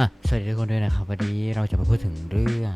อะสวัสดีทุกคนด้วยนะครับ วันนี้เราจะมาพูดถึงเรื่อง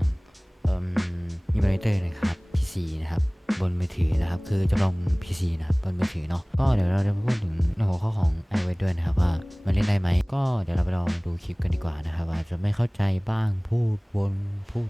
อิมเมอร์เตอร์นะครับ PC นะครับ บนมือถือนะครับ คือจำลอง PC นะครับ บนมือถือเนาะก็เดี๋ยวเราจะมาพูดถึงหัวข้อของ iOS ด้วยนะครับ ว่ามันเล่นได้ไหม ก็เดี๋ยวเราไปลองดูคลิปกันดีกว่านะครับว่าจจะไม่เข้าใจบ้างพูดวนพูด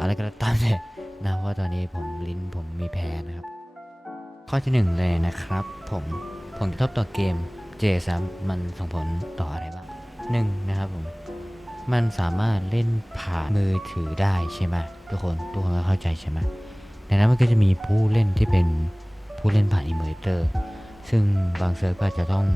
อะไรก็ตามแต่นะเพราะตอนนี้ผมลิ้นผมมีแพ้นะครับ ข้อที่หนึ่งเลยนะครับ ผมผลกระทบต่อเกม J3 มันส่งผลต่ออะไรบ้างหนึ่งนะครับผม มันสามารถเล่นผ่านมือถือได้ใช่ไหมทุกคนทุกคนก็เข้าใจใช่ไหมดังนั้นมันก็จะมีผู้เล่นที่เป็นผู้เล่นผ่านอิมเมอร์เตอร์ ซึ่งบางเซิร์ฟก็จะต้อง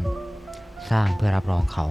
สร้างเพื่อรับรองเขา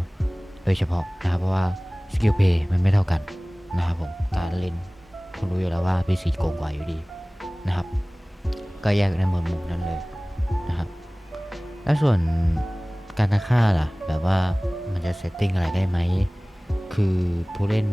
โดยเฉพาะนะครับเพราะว่าสกิลเพย์มันไม่เท่ากันนะครับผมการเล่นคุณรู้อยู่แล้วว่า PC โกงกว่าอยู่ดีนะครับ ก็แยกในหมวดหมู่นั้นเลยนะครับ แล้วส่วนการตั้งค่าล่ะ แบบว่ามันจะเซตติ้งอะไรได้ไหม คือผู้เล่น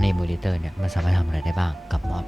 ในมูนิเตอร์เนี่ยมันสามารถทำอะไรได้บ้างกับมอด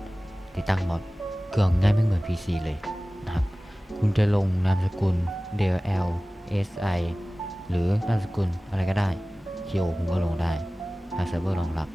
ติดตั้งมอดเครื่องง่ายไม่เหมือน PC เลยนะครับ คุณจะลงนามสกุล DLL SI หรือนามสกุลอะไรก็ได้ KO คุณก็ลงได้หาเซิร์ฟเวอร์รองรับ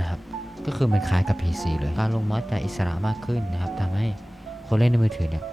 นะครับ ก็คือมันคล้ายกับ PC เลยการลงมอดจะอิสระมากขึ้นนะครับทำให้คนเล่นในมือถือเนี่ย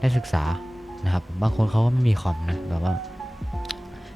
ได้ศึกษานะครับ บางคนเขาก็ไม่มีคอมนะแบบว่า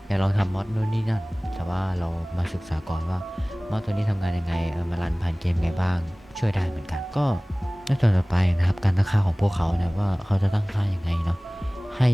อยากลองทำมอดนู่นนี่นั่น แต่ว่าเรามาศึกษาก่อนว่ามอดตัวนี้ทำงานยังไงเออมารันผ่านเกมไงบ้าง ช่วยได้เหมือนกัน ก็ในส่วนต่อไปนะครับ การตั้งค่าของพวกเขานะว่าเขาจะตั้งค่ายังไงเนาะให้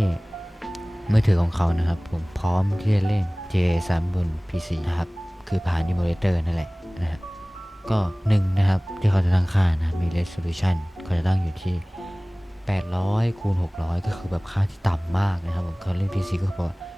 มือถือของเขานะครับผมพร้อมที่จะเล่น J3 บน PC นะครับคือผ่าน emulator นั่นแหละนะฮะก็หนึ่งนะครับที่เขาจะตั้งค่านะมี resolution เขาจะตั้งอยู่ที่ 800คูณ600 ก็คือแบบค่าที่ต่ำมากนะครับผมเขาเล่น PC ก็บอกว่าไอ้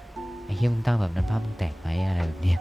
เฮียมึงตั้งแบบนั้นภาพมึงแตกไหมอะไรแบบเนี้ย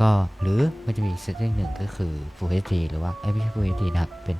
ก็หรือมันจะมีอีกเซตติ้งหนึ่งก็คือ Full HD หรือว่าเอ้ไม่ใช่ Full HD นะครับ เป็น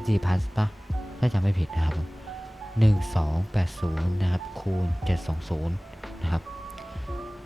HD Plus ปะถ้าจำไม่ผิดนะครับ 1280 นะครับ คูณ 720 นะครับ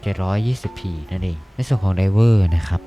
720p นั่นเอง ในส่วนของ Driver นะครับ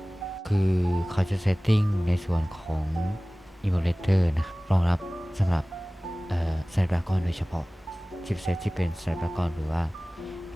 คือเขาจะเซตติ้งในส่วนของ Emulator นะครับ รองรับสำหรับ เอ่อ Snapdragon โดยเฉพาะชิปเซตที่เป็น Snapdragon หรือว่า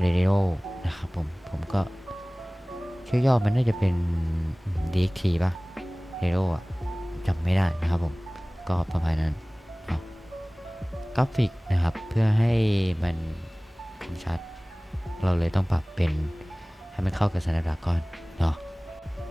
Radio นะครับผม ผมก็ชื่อย่อมันน่าจะเป็น DXT ป่ะ Radio อะจำไม่ได้นะครับผม ก็ประมาณนั้นกราฟิกนะครับ เพื่อให้มันคมชัด เราเลยต้องปรับเป็นให้มันเข้ากับ Snapdragon เนาะ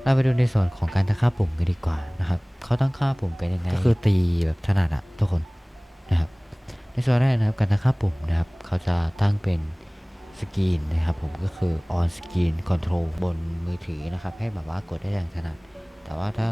เราไปดูในส่วนของการตั้งค่าปุ่มกันดีกว่านะครับเขาตั้งค่าปุ่มกันยังไงก็คือตีแบบถนัดอะทุกคนนะครับ ในส่วนแรกนะครับการตั้งค่าปุ่มนะครับ เขาจะตั้งเป็น สกรีนนะครับผมก็คือ on screen control บนมือถือนะครับ ให้แบบว่ากดได้อย่างถนัด แต่ว่าถ้า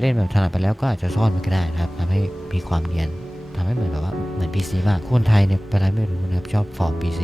เล่นแบบถนัดไปแล้วก็อาจจะซ่อนมันก็ได้นะครับทำให้มีความเนียนทำให้เหมือนแบบว่าเหมือน PC มากคนไทยเนี่ยเป็นไรไม่รู้นะครับชอบฟอร์ม PC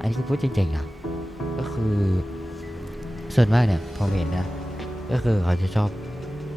อันนี้คือพูดจริงๆนะก็คือ ส่วนมากเนี่ยพอเห็นนะก็คือเขาจะชอบ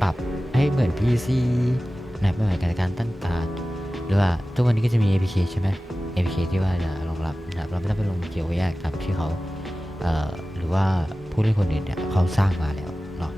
ปรับให้เหมือน PC นะไม่เหมือนกันการตั้งการ หรือว่าทุกวันนี้ก็จะมี APK ใช่ไหม APK ที่ว่าจะ รับนะครับเราไม่ต้องไปลงเกี่ยวแยกตามที่เขาเหรือว่าผู้เล่นคนอื่นเนี่ยเขาสร้างมาแล้วเนาะ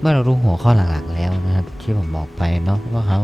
เมื่อเรารู้หัวข้อหลักๆแล้วนะครับ ที่ผมบอกไปเนาะว่าเขา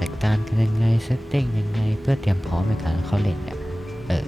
จัดการกันยังไงเซตติ้งยังไงเพื่อเตรียมพร้อมในการเข้าเล่นเนี่ยเออ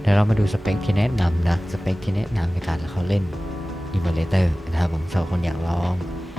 เดี๋ยวเรามาดูสเปคที่แนะนำนะสเปคที่แนะนำในการเข้าเล่น Emulator นะครับผมสำหรับคนอยากลอง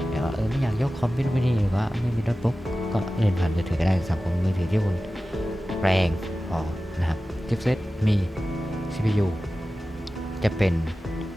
แต่ว่าเออไม่อยากยกคอมพิวเตอร์ไปนี่หรือว่าไม่มีโน้ตบุ๊กก็เล่นผ่านมือถือก็ได้สำหรับคนมือถือที่คุณแรงพอ นะครับชิปเซตมี CPU จะเป็น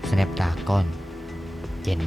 Snapdragon Gen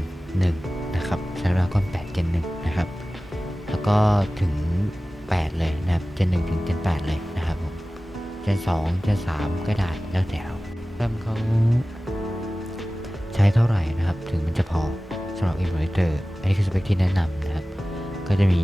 1 นะครับ Snapdragon 8 Gen 1 นะครับ แล้วก็ถึง 8 เลยนะครับ Gen 1 ถึง Gen 8 เลยนะครับผม Gen 2 Gen 3 ก็ได้แล้วแต่เราแรมเขาใช้เท่าไหร่นะครับ ถึงมันจะพอสำหรับ Emulator อันนี้คือสเปคที่แนะนำนะครับ ก็จะมี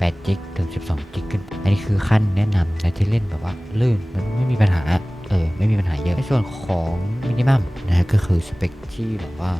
8 g ิกถึง 12 g ิกขึ้น อันนี้คือขั้นแนะนำนะที่เล่นแบบว่าลื่นมันไม่มีปัญหา เออ ไม่มีปัญหาเยอะ ในส่วนของมินิมัมนะก็คือสเปคที่แบบว่า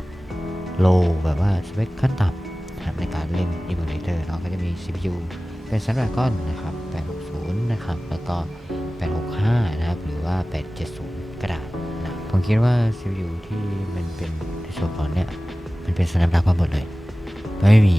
low แบบว่าสเปคขั้นต่ำนะครับในการเล่น Emulator เนาะก็จะมี CPU เป็น Snapdragon นะครับ 860 นะครับ แล้วก็ 865 นะครับ หรือว่า 870ก็ได้นะ ผมคิดว่า CPU ที่มันเป็นในส่วนของเนี่ย มันเป็น Snapdragon หมดเลย ไม่มี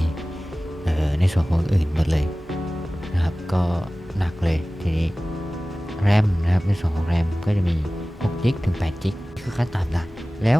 ในส่วนของอื่นหมดเลยนะครับ ก็หนักเลยทีนี้แรมนะครับในส่วนของแรมก็จะมี6 g ิกถึง8 g ิกคือขั้นต่ำนะแล้ว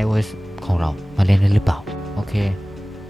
iOS ของเรามาเล่นได้หรือเปล่า โอเค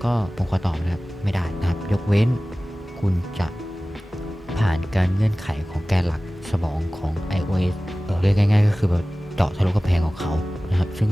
ก็ผมขอตอบนะครับ ไม่ได้นะครับ ยกเว้นคุณจะผ่านการเงื่อนไขของแกนหลักสมองของ iOS เรียกง่ายๆ ก็คือแบบเจาะทะลุกระแพงของเขานะครับ ซึ่ง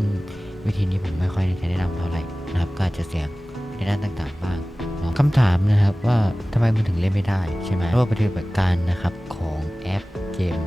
วิธีนี้ผมไม่ค่อยแนะนำเท่าไหร่นะครับ ก็อาจะเสี่ยง ในด้านต่างๆบ้างเนาะคำถามนะครับว่าทำไมมันถึงเล่นไม่ได้ใช่ไหมเพราะว่าปฏิบัติการนะครับของแอปเกม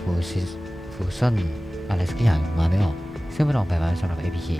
Fusis Fusion อะไรสักอย่างมาไม่ออก ซึ่งมันออกแบบมาสำหรับ APK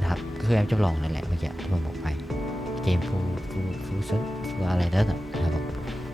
นะครับก็คือแอปจำลองนั่นแหละเมื่อกี้ที่ผมบอกไป เกมฟูฟูฟูซันฟูอะไรนั่นนะนะครับ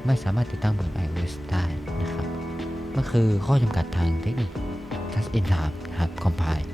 ไม่สามารถติดตั้งบน iOS ได้นะครับ ก็คือข้อจำกัดทางเทคนิค Touch in Time นะครับ Compile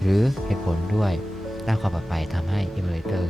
หรือเหตุผลด้วยด้านความปลอดภัยทำให้ Emulator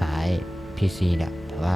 สาย PC เนี่ยแต่ว่า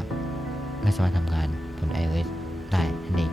ไม่สามารถทำงานบน iOS ได้นั่นเอง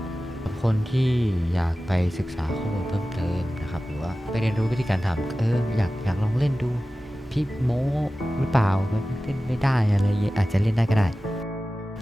คนที่อยากไปศึกษาข้อมูลเพิ่มเติมนะครับ หรือว่าไปเรียนรู้วิธีการทำเอออยากอยากลองเล่นดูพี่โมหรือเปล่าเล่นไม่ได้อะไรเงี้ยอาจจะเล่นได้ก็ได้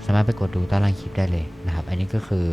สามารถไปกดดูต้ล่างคลิปได้เลยนะครับ อันนี้ก็คือ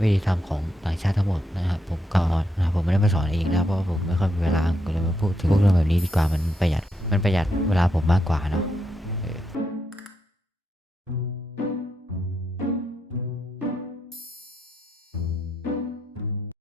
วิธีทำของต่างชาติทั้งหมดนะครับ ผมก็นะครับผมไม่ได้มาสอนเองนะเพราะผมไม่ค่อยมีเวลาผมก็เลยมาพูดถึงพวกเรื่องแบบนี้ดีกว่ามันประหยัดมันประหยัดเวลาผมมากกว่าเนาะ